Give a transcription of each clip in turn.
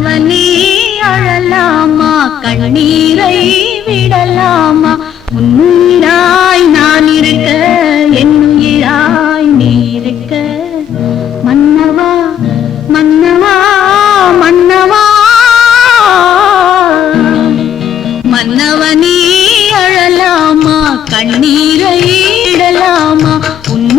நீ அழலாமா? கண்ணீரை விடலாமா? உன்னுயிராய் நான் இருக்க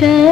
இருக்க